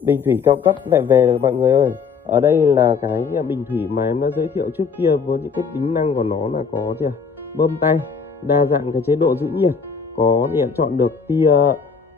bình thủy cao cấp lại về rồi mọi người ơi. Ở đây là cái bình thủy mà em đã giới thiệu trước kia với những cái tính năng của nó là có chưa bơm tay đa dạng cái chế độ giữ nhiệt có điện chọn được tia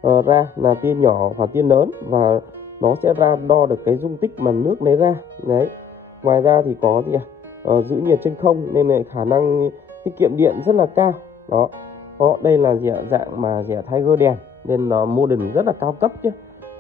uh, ra là tia nhỏ hoặc tia lớn và nó sẽ ra đo được cái dung tích mà nước lấy ra. Đấy. Ngoài ra thì có gì uh, giữ nhiệt trên không nên là khả năng tiết kiệm điện rất là cao. Đó. Đó đây là gì ạ? Dạng mà gì ạ? Tiger đèn. Nên nó modern rất là cao cấp chứ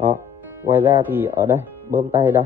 đó ngoài ra thì ở đây bơm tay đây.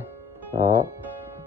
Đó.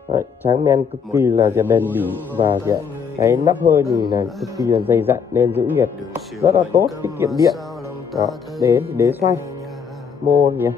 Đấy, tráng men cực kỳ là bền bỉ và kìa, cái nắp hơi thì là cực kỳ là dày dặn nên giữ nhiệt rất là tốt tiết kiệm điện. Đó đến thì đế xoay. Mô nhỉ?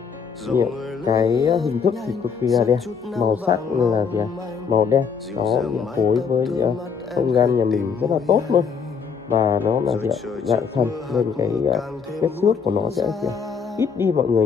Nhỉ cái hình thức thì cực kỳ là đẹp. Màu sắc là gì màu đen. Đó phối với uh, không gian nhà mình rất là tốt luôn. Và nó là dạng, dạng thần. Nên cái ờ, uh, cái xước của nó sẽ kìa, ít đi mọi người